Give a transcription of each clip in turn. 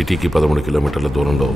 సిటీకి పదమూడు కిలోమీటర్ల దూరంలో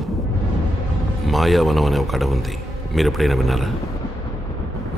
మాయావనం అనే ఒక అడవి ఉంది. మీరు ఎప్పుడైనా విన్నారా?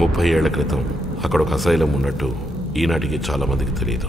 ముప్పై ఏళ్ళ క్రితం అక్కడ ఒక అసైలం ఉన్నట్టు ఈనాటికి చాలామందికి తెలియదు.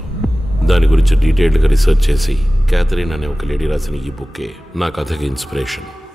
దాని గురించి డీటెయిల్డ్గా రీసెర్చ్ చేసి క్యాథరిన్ అనే ఒక లేడీ రాసిన ఈ బుక్కే నా కథకి ఇన్స్పిరేషన్.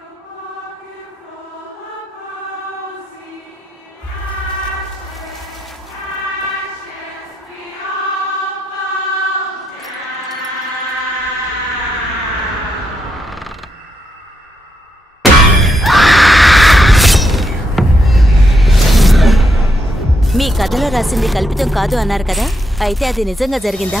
మీ కథలో రాసింది కల్పితం కాదు అన్నారు కదా? అయితే అది నిజంగా జరిగిందా?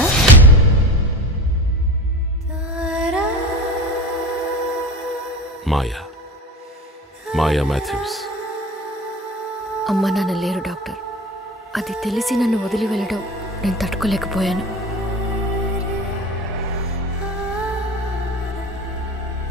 మాయా. మాయా మాథ్యూస్. అమ్మ నాన్న లేరు డాక్టర్. అది తెలిసి నన్ను వదిలి వెళ్ళడం నేను తట్టుకోలేకపోయాను.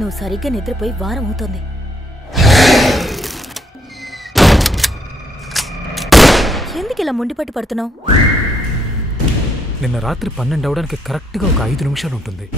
నువ్వు సరిగ్గా నిద్రపోయి వారం అవుతుంది. ఎందుకు ఇలా ముండిపట్టి పడుతున్నావు? నిన్న రాత్రి పన్నెండు అవడానికి కరెక్ట్గా ఒక ఐదు నిమిషాలు ఉంటుంది.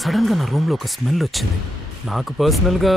సడన్గా నా రూమ్లో ఒక స్మెల్ వచ్చింది. నాకు పర్సనల్గా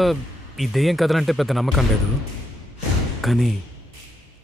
ఈ దెయ్యం కథలంటే పెద్ద నమ్మకం లేదు. కానీ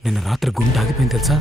నిన్న రాత్రి గుండె ఆగిపోయింది తెలుసా?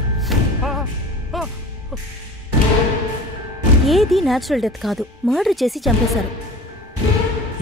ఏది న్యాచురల్ డెత్ కాదు. మర్డర్ చేసి చంపేశారు.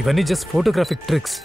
ఇవన్నీ జస్ట్ ఫోటోగ్రాఫిక్ ట్రిక్స్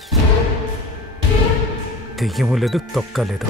దెయ్యము లేదు తొక్క లేదు.